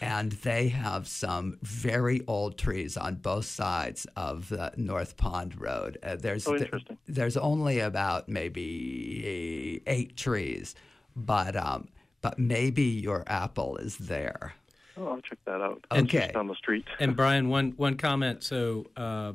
And they have some very old trees on both sides of the North Pond Road. Uh, there's Oh, interesting. there's only about maybe eight trees, but um, but maybe your apple is there. Oh, I'll check that out. Okay. It's down the street. And Brian, one one comment. So uh,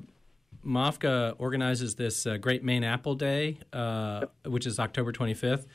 organizes this uh, Great Maine Apple Day, uh, which is October 25th.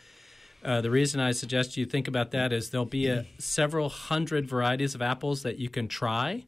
Uh, the reason I suggest you think about that is there'll be a, several hundred varieties of apples that you can try,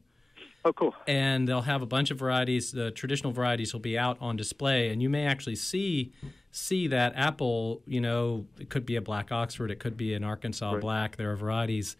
Oh, cool. and they'll have a bunch of varieties. The traditional varieties will be out on display, and you may actually see see that apple. You know, it could be a black Oxford, it could be an Arkansas Right. black. There are varieties.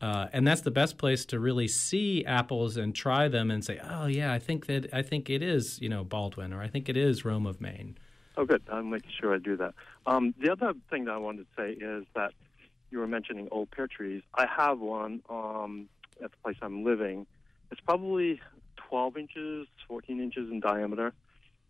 Uh, and that's the best place to really see apples and try them and say, "Oh yeah, I think that I think it is, you know, Baldwin, or I think it is Rome of Maine." Oh, good. I'm making sure I do that. Um, the other thing that I wanted to say is that you were mentioning old pear trees. I have one um, at the place I'm living. It's probably 12 inches, 14 inches in diameter,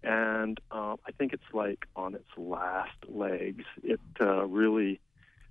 and uh, I think it's like on its last legs. It uh, really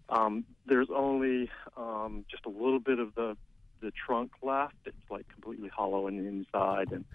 um, there's only um, just a little bit of the the trunk left. It's like completely hollow on the inside, and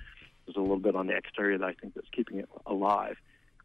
there's a little bit on the exterior that I think that's keeping it alive.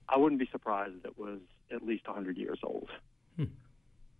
I wouldn't be surprised if it was at least 100 years old. Hmm.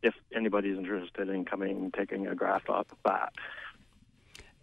If anybody's interested in coming and taking a graft off of that.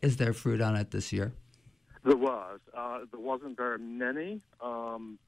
Is there fruit on it this year? There was. Uh, there wasn't very many. Um,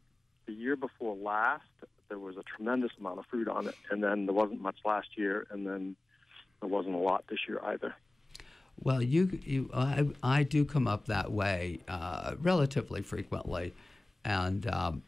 the year before last, there was a tremendous amount of fruit on it, and then there wasn't much last year, and then there wasn't a lot this year either. Well, you, you I, I do come up that way uh, relatively frequently, and um,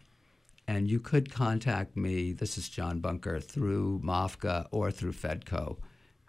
and you could contact me. This is John Bunker through MOFGA or through Fedco.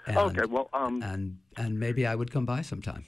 And, okay, well, um, and and maybe I would come by sometime.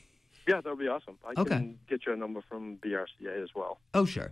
yeah, that would be awesome. I Okay. can get you a number from BRCA as well. Oh, sure.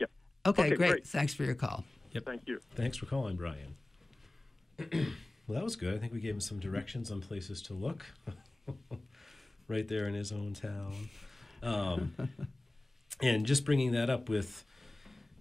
Yep. Okay, Okay, great. great. Thanks for your call. Yep. Thank you. Thanks for calling, Brian. well, that was good. I think we gave him some directions on places to look right there in his own town. Um, and just bringing that up with,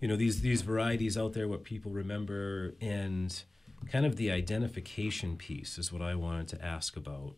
you know, these, these varieties out there, what people remember, and kind of the identification piece is what I wanted to ask about.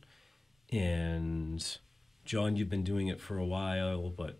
And John, you've been doing it for a while, but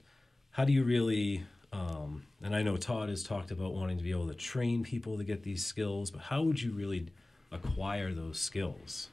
how do you really um, and I know Todd has talked about wanting to be able to train people to get these skills, but how would you really acquire those skills?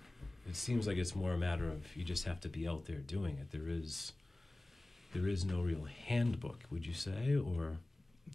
It seems like it's more a matter of you just have to be out there doing it. There is there is no real handbook, would you say, or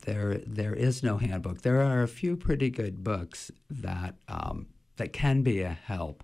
there there is no handbook. There are a few pretty good books that um, that can be a help.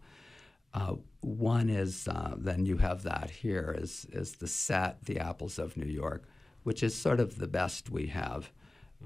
Uh, one is uh, then you have that here is is the set the apples of New York which is sort of the best we have.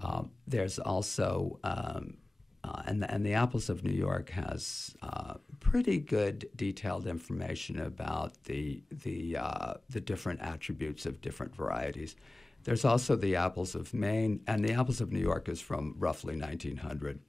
Um, there's also, um, uh, and, the, and the Apples of New York has uh, pretty good detailed information about the, the, uh, the different attributes of different varieties. There's also the Apples of Maine, and the Apples of New York is from roughly 1900.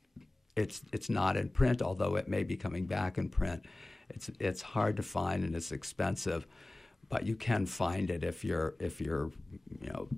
It's, it's not in print, although it may be coming back in print. It's, it's hard to find and it's expensive but you can find it if you're if you're you know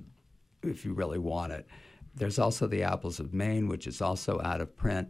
if you really want it. There's also the Apples of Maine, which is also out of print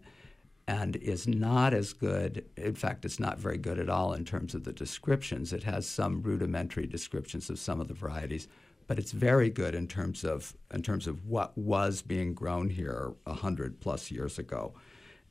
and is not as good. In fact, it's not very good at all in terms of the descriptions. It has some rudimentary descriptions of some of the varieties, but it's very good in terms of in terms of what was being grown here hundred plus years ago.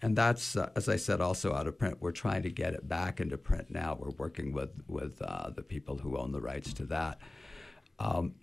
And that's, uh, as I said, also out of print. We're trying to get it back into print now. We're working with with uh, the people who own the rights to that. Um,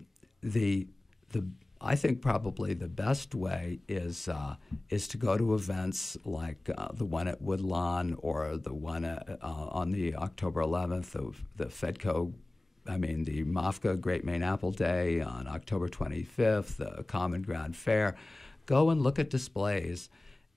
the the I think probably the best way is uh, is to go to events like uh, the one at Woodlawn or the one at, uh, on the October 11th of the Fedco. I mean the MOFGA Great Maine Apple Day on October 25th, the Common Ground Fair. Go and look at displays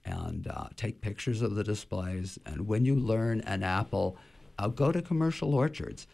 and uh, take pictures of the displays. And when you learn an apple, uh, go to commercial orchards.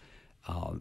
Uh,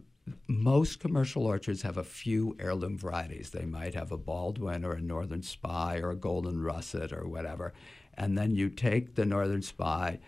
most commercial orchards have a few heirloom varieties. They might have a Baldwin or a Northern Spy or a Golden Russet or whatever. And then you take the Northern Spy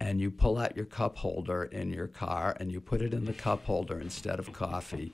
and you pull out your cup holder in your car and you put it in the cup holder instead of coffee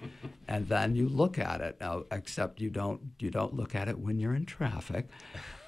and then you look at it now except you don't you don't look at it when you're in traffic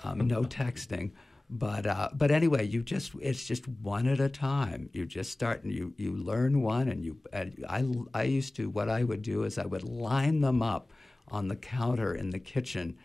um, no texting but uh, but anyway, you just it's just one at a time. You just start and you you learn one, and you and I I used to what I would do is I would line them up on the counter in the kitchen,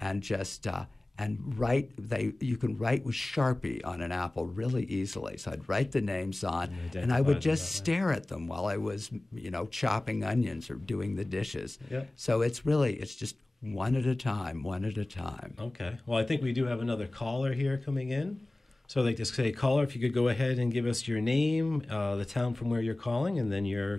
and just. Uh, and write they you can write with sharpie on an apple really easily so i'd write the names on and i would just stare at them while i was you know chopping onions or doing the dishes Yep. so it's really it's just one at a time, one at a time. Okay. Well, I think we do have another caller here coming in. So I'd like to say, caller, if you could go ahead and give us your name, uh, the town from where you're calling, and then your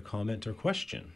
comment or question.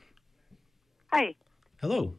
Hi. Hello.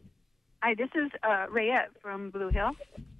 Hi, this is uh, Rayette from Blue Hill.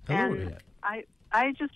Hello, and Rayette. I, I just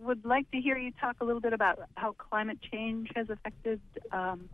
would like to hear you talk a little bit about how climate change has affected um,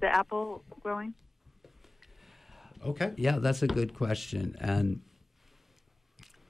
the apple growing. Okay. Yeah, that's a good question. And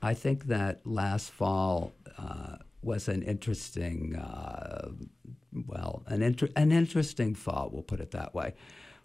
I think that last fall uh, was an interesting, uh, well, an, inter- an interesting fall, we'll put it that way.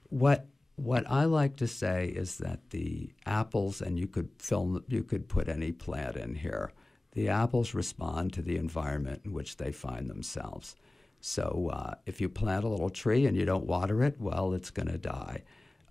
What what I like to say is that the apples, and you could film, you could put any plant in here. The apples respond to the environment in which they find themselves. So uh, if you plant a little tree and you don't water it, well, it's going to die.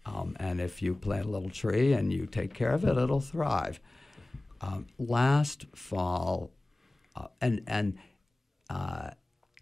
Um, and if you plant a little tree and you take care of it, it'll thrive. Um, last fall, uh, and and uh,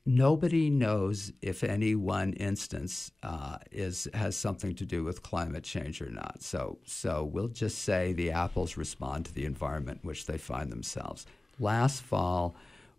nobody knows if any one instance uh, is has something to do with climate change or not. So so we'll just say the apples respond to the environment in which they find themselves. Last fall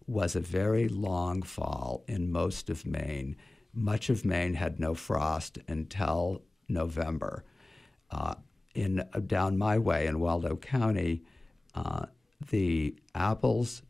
was a very long fall in most of Maine. Much of Maine had no frost until November. Uh, in down my way in Waldo County, uh, the apples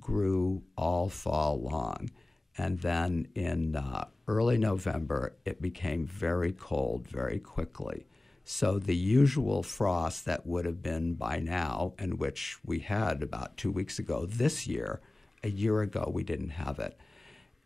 grew all fall long, and then in uh, early November it became very cold very quickly. So the usual frost that would have been by now, and which we had about two weeks ago this year, a year ago, we didn't have it.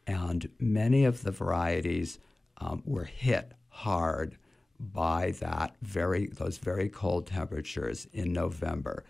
And many of the varieties um, were hit hard by that very those very cold temperatures in November.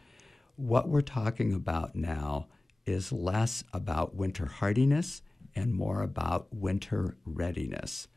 What we're talking about now is less about winter hardiness and more about winter readiness.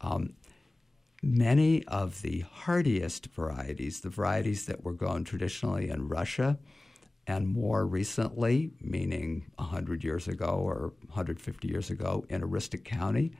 Um, many of the hardiest varieties, the varieties that were grown traditionally in Russia and more recently, meaning 100 years ago or 150 years ago in Aroostook County,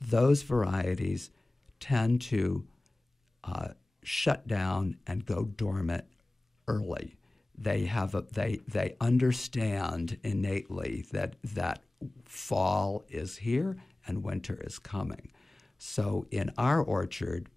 those varieties tend to uh, shut down and go dormant early. They have a, they they understand innately that that fall is here and winter is coming. So in our orchard,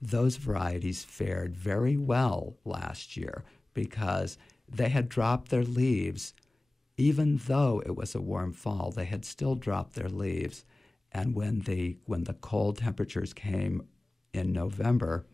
those varieties fared very well last year because they had dropped their leaves. Even though it was a warm fall, they had still dropped their leaves. And when the, when the cold temperatures came in November,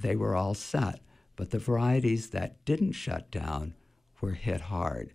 they were all set. But the varieties that didn't shut down were hit hard.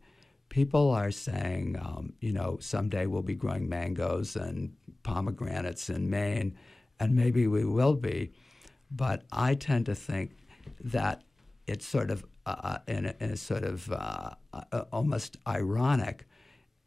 People are saying, um, you know, someday we'll be growing mangoes and pomegranates in Maine, and maybe we will be. But I tend to think that it's sort of uh, uh in, a, in, a, sort of uh, uh, almost ironic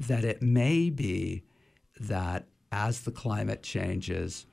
that it may be that as the climate changes,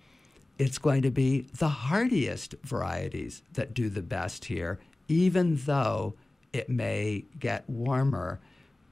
it's going to be the hardiest varieties that do the best here, even though it may get warmer,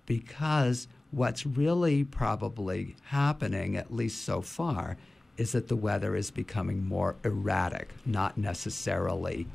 because what's really probably happening, at least so far, is that the weather is becoming more erratic, not necessarily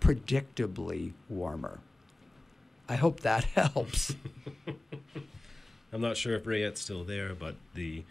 predictably warmer. I hope that helps. I'm not sure if Rayette's still there, but the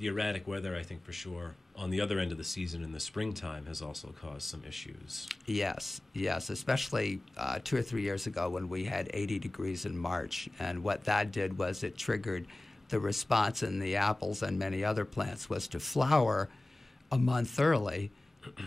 the erratic weather, I think for sure, on the other end of the season in the springtime has also caused some issues. Yes, yes, especially uh, two or three years ago when we had 80 degrees in March. And what that did was it triggered the response in the apples and many other plants was to flower a month early,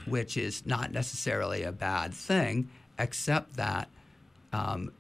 which is not necessarily a bad thing, except that um,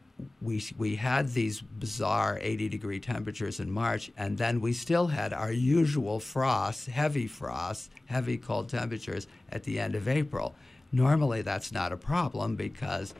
we, we had these bizarre 80 degree temperatures in March, and then we still had our usual frost, heavy frost, heavy cold temperatures at the end of April. Normally, that's not a problem because,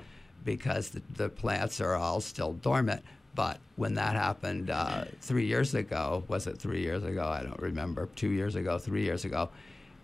because the, the plants are all still dormant. But when that happened uh, three years ago, was it three years ago? I don't remember. Two years ago, three years ago,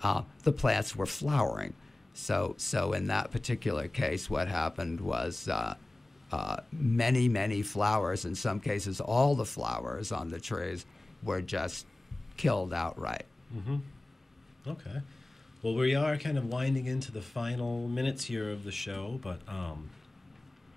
uh, the plants were flowering. So, so in that particular case, what happened was uh, uh, many, many flowers. In some cases, all the flowers on the trees were just killed outright. Mm-hmm. Okay. Well, we are kind of winding into the final minutes here of the show, but um,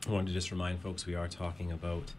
I wanted to just remind folks we are talking about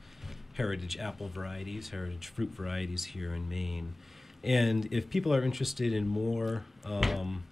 heritage apple varieties, heritage fruit varieties here in Maine. And if people are interested in more, um,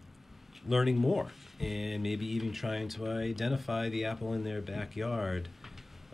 learning more, and maybe even trying to identify the apple in their backyard,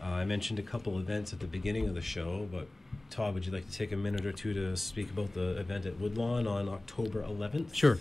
uh, I mentioned a couple events at the beginning of the show, but Todd, would you like to take a minute or two to speak about the event at Woodlawn on October 11th? Sure.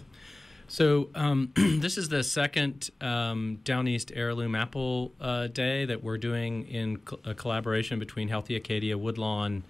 So um, this is the second um, Down East Heirloom Apple uh, Day that we're doing in co- a collaboration between Healthy Acadia, Woodlawn,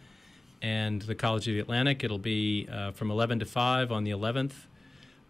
and the College of the Atlantic. It'll be uh, from 11 to 5 on the 11th.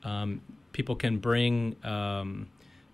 Um, people can bring um,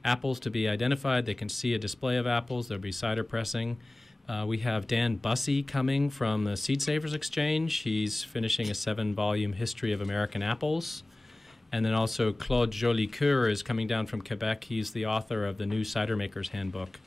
apples to be identified. They can see a display of apples. There'll be cider pressing. Uh, we have Dan Bussey coming from the Seed Savers Exchange. He's finishing a seven volume history of American apples. And then also Claude Jolicoeur is coming down from Quebec. He's the author of the new Cider Maker's Handbook.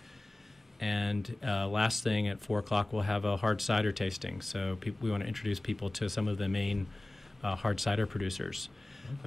And uh, last thing at 4 o'clock, we'll have a hard cider tasting. So pe- we want to introduce people to some of the main uh, hard cider producers.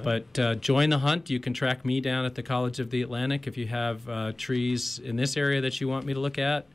But uh, join the hunt. You can track me down at the College of the Atlantic if you have uh, trees in this area that you want me to look at.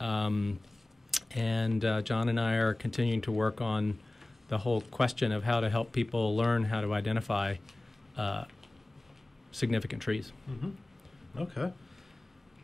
Um, and uh, John and I are continuing to work on the whole question of how to help people learn how to identify uh, significant trees. Mm-hmm. Okay.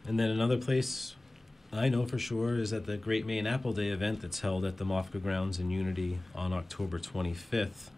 And then another place I know for sure is at the Great Maine Apple Day event that's held at the MOFGA grounds in Unity on October 25th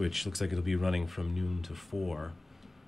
which looks like it'll be running from noon to four.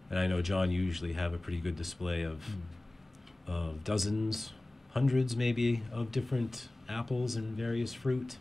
And I know John usually have a pretty good display of mm. of dozens, hundreds maybe of different apples and various fruit.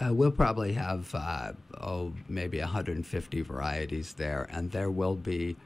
Uh, we'll probably have, uh, oh, maybe 150 varieties there, and there will be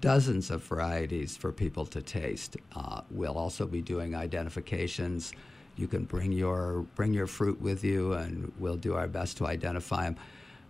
dozens of varieties for people to taste. Uh, we'll also be doing identifications. You can bring your bring your fruit with you, and we'll do our best to identify them.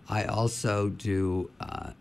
I also do uh,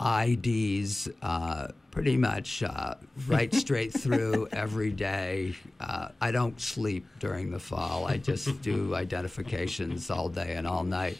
IDs uh, pretty much uh, right straight through every day. Uh, I don't sleep during the fall. I just do identifications all day and all night.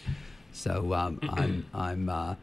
So um, I'm I'm. Uh,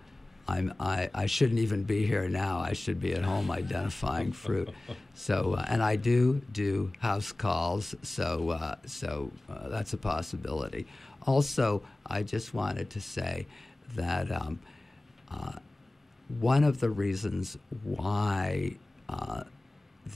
I'm, I, I shouldn't even be here now. I should be at home identifying fruit. So, uh, and I do do house calls, so, uh, so uh, that's a possibility. Also, I just wanted to say that um, uh, one of the reasons why uh,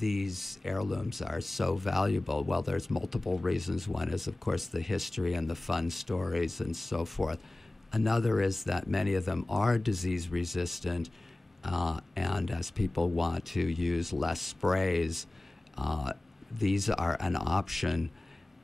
these heirlooms are so valuable, well, there's multiple reasons. One is, of course, the history and the fun stories and so forth. Another is that many of them are disease resistant, uh, and as people want to use less sprays, uh, these are an option.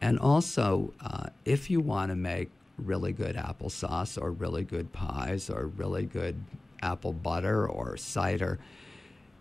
And also, uh, if you want to make really good applesauce or really good pies or really good apple butter or cider,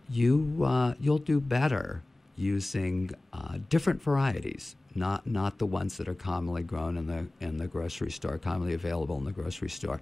you uh, you'll do better using uh, different varieties, not not the ones that are commonly grown in the in the grocery store, commonly available in the grocery store.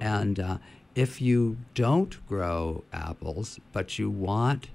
And uh, if you don't grow apples, but you want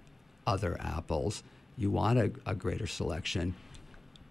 other apples, you want a, a greater selection,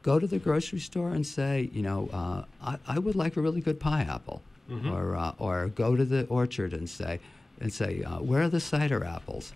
go to the grocery store and say, you know, uh, I, I would like a really good pie apple, or uh, or go to the orchard and say, and say, uh, where are the cider apples?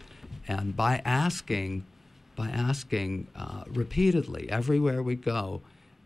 And by asking, by asking uh, repeatedly everywhere we go,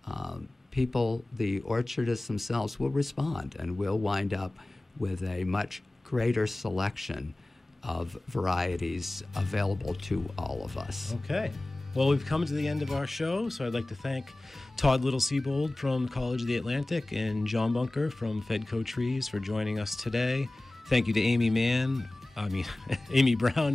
um, people, the orchardists themselves, will respond, and we'll wind up with a much greater selection of varieties available to all of us. Okay. Well, we've come to the end of our show, so I'd like to thank Todd Little Siebold from College of the Atlantic and John Bunker from Fedco Trees for joining us today. Thank you to Amy Mann, I mean, Amy Browne,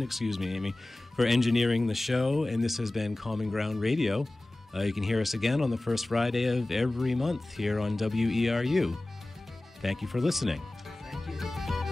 excuse me, Amy, for engineering the show. And this has been Common Ground Radio. Uh, you can hear us again on the first Friday of every month here on WERU. Thank you for listening. Thank you.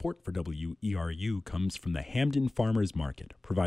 Support for WERU comes from the Hamden Farmers Market, providing